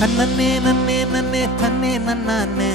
தன்னே நன்னே நன்னே தன்னே நன்னானே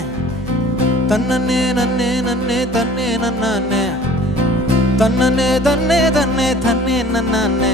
தன்னே நன்னே நன்னே தன்னே நன்னானே தன்னே தன்னே தன்னே தன்னே நன்னானே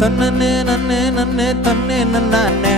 தன்னே நன்னே நன்னே தன்னே நன்னானே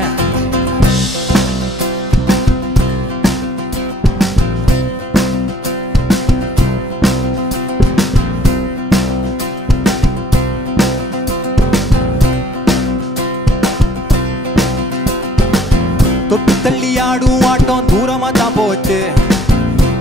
தொட்டு தள்ளி ஆடும் ஆட்டம் தூரமா தான் போச்சு.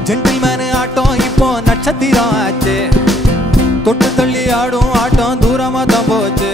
ஜென்டில்மேனு ஆட்டம் இப்போ நட்சத்திரம் ஆச்சு தொட்டு தள்ளி ஆடும் ஆட்டம் தூரமா தான் போச்சு.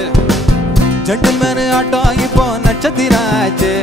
ஜென்டில்மேனு ஆட்டம் இப்போ நட்சத்திரம் ஆச்சு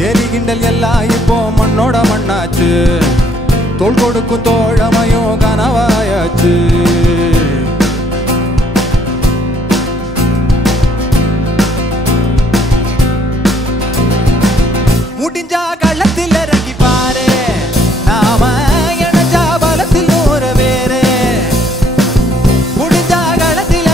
தேவி கிண்டல் எல்லாம் இப்போ மண்ணோட மண்ணாச்சு. தோல் கொடுக்கும் தோழமையும் கனவாயாச்சு.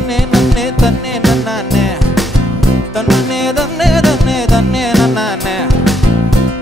தன்னே நன்னே தன்னே நன்னானே. தன்னே தன்னே தன்னே தன்னே நன்னானே.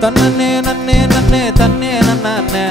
தன்னே நன்னே நன்னே தன்னே நன்னானே.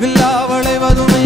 வில்லா வளைவதும்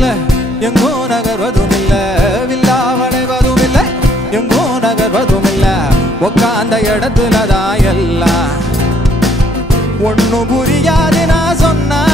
எங்கோ நகர்வதும் வில்லா வளைவதும் எங்கோ நகர்வதும் உக்காந்த எல்லாம். ஒண்ணு புரியாது நான் சொன்ன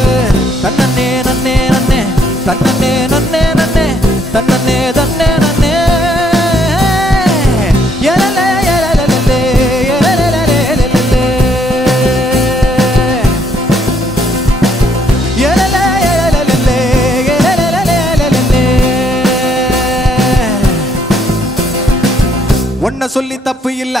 உன்னை சொல்லி தப்பு இல்லை.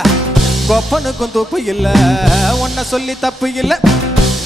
கொப்பனுக்கும் தொப்பு இல்ல. உன்னை சொல்லி தப்பு இல்ல.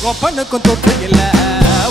கொப்பனுக்கும் தப்பு இல்ல.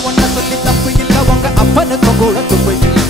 உன்னை சொல்லி தப்பு இல்லை. உங்க அப்பனுக்கும் கூட தப்பு இல்லை.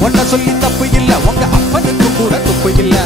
உன்னை சொல்லி தப்பு இல்ல. உங்க அப்பனுக்கும் கூட தப்பு இல்ல.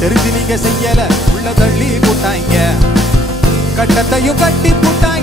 தெரிஞ்சு நீங்க செய்யல. உள்ள தள்ளி போட்டாங்க. கட்டத்தையும் கட்டி போட்டாங்க.